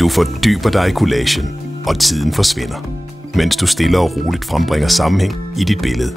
Du fordyber dig i collagen, og tiden forsvinder, mens du stille og roligt frembringer sammenhæng i dit billede.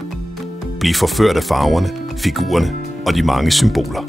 Bliv forført af farverne, figurerne og de mange symboler.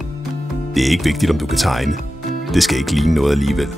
Det er ikke vigtigt, om du kan tegne. Det skal ikke ligne noget alligevel.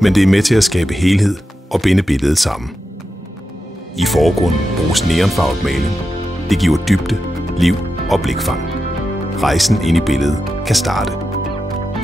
Men det er med til at skabe helhed og binde billedet sammen. I forgrunden bruges neonfarvet maling. Det giver dybde, liv og blikfang. Rejsen ind i billedet kan starte.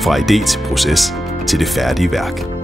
Fra idé til proces til det færdige værk.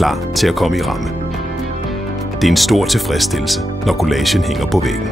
Klar til at komme i ramme. Det er en stor tilfredsstillelse, når collagen hænger på væggen.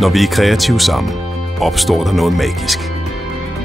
Når vi er kreative sammen, opstår der noget magisk.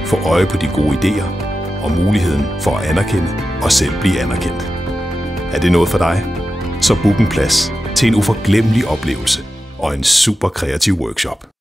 Få øje på de gode idéer og muligheden for at anerkende og selv blive anerkendt. Er det noget for dig? Så book en plads til en uforglemmelig oplevelse og en super kreativ workshop.